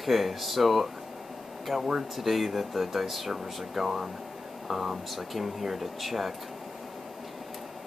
Okay, so got word today that the dice servers are gone, um, so I came in here to check,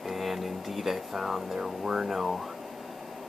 and indeed I found there were no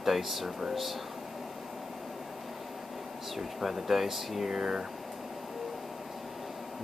dice servers. Search by the dice here,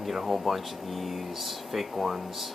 get a whole bunch of these fake ones,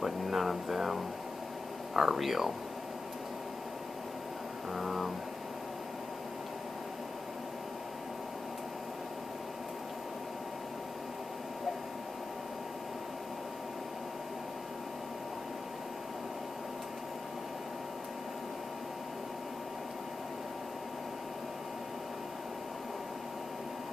but none of them are real. Um,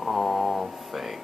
all fake.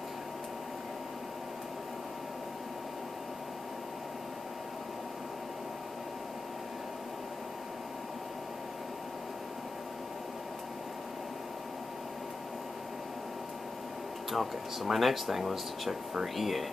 Okay, so my next thing was to check for EA.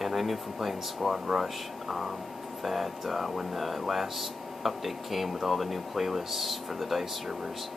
And I knew from playing Squad Rush um, that uh, when the last update came with all the new playlists for the DICE servers,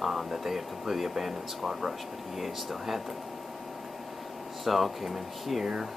um, that they had completely abandoned Squad Rush, but EA still had them. So I came in here,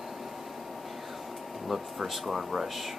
looked for Squad Rush,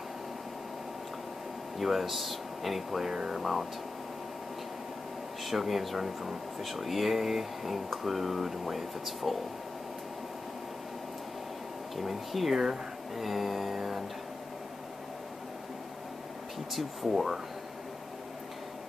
US, any player amount. Show games running from official EA include wait if it's full. Came in here and P24.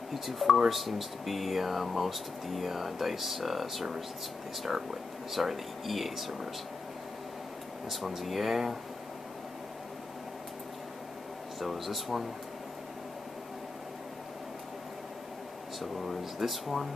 P24 seems to be uh, most of the uh, DICE uh, servers they start with. Sorry, the EA servers. This one's EA. So is this one. So is this one.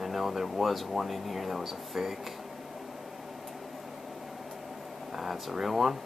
I know there was one in here that was a fake. That's a real one.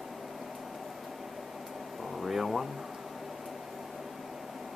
A real one.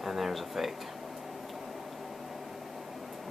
And there's a fake.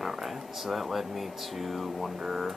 Alright, so that led me to wonder,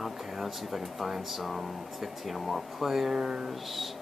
okay, let's see if I can find some 15 or more players.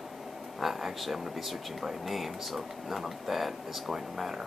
Uh, actually, I'm going to be searching by name, so none of that is going to matter.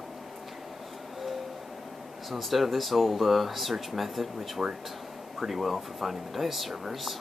So instead of this old uh, search method, which worked pretty well for finding the DICE servers,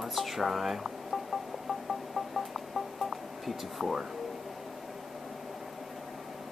let's try P24.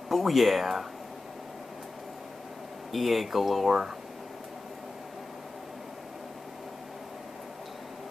Booyah! EA galore.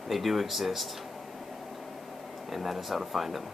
They do exist, and that is how to find them.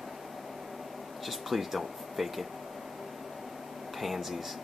Just please don't fake it. Pansies.